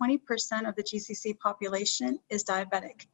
20% of the GCC population is diabetic.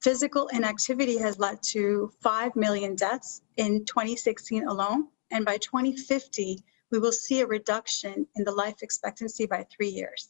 Physical inactivity has led to 5 million deaths in 2016 alone, and by 2050, we will see a reduction in the life expectancy by three years.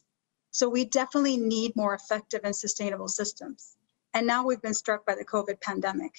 So we definitely need more effective and sustainable systems. And now we've been struck by the COVID pandemic.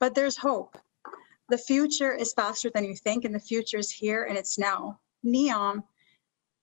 But there's hope. The future is faster than you think, and the future is here and it's now. NEOM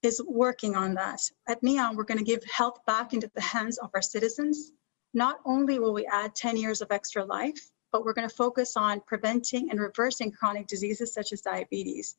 is working on that. At NEOM, we're going to give health back into the hands of our citizens. Not only will we add 10 years of extra life, but we're going to focus on preventing and reversing chronic diseases such as diabetes.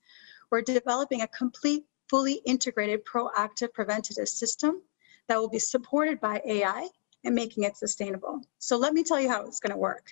We're developing a complete, fully integrated, proactive preventative system that will be supported by AI and making it sustainable. So let me tell you how it's going to work.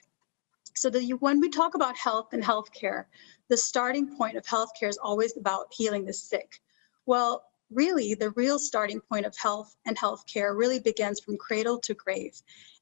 So the, when we talk about health and healthcare, the starting point of healthcare is always about healing the sick. Well, really, the real starting point of health and healthcare really begins from cradle to grave.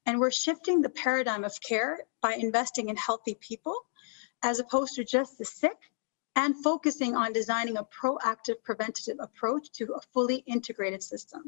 And we're shifting the paradigm of care by investing in healthy people as opposed to just the sick and focusing on designing a proactive preventative approach to a fully integrated system.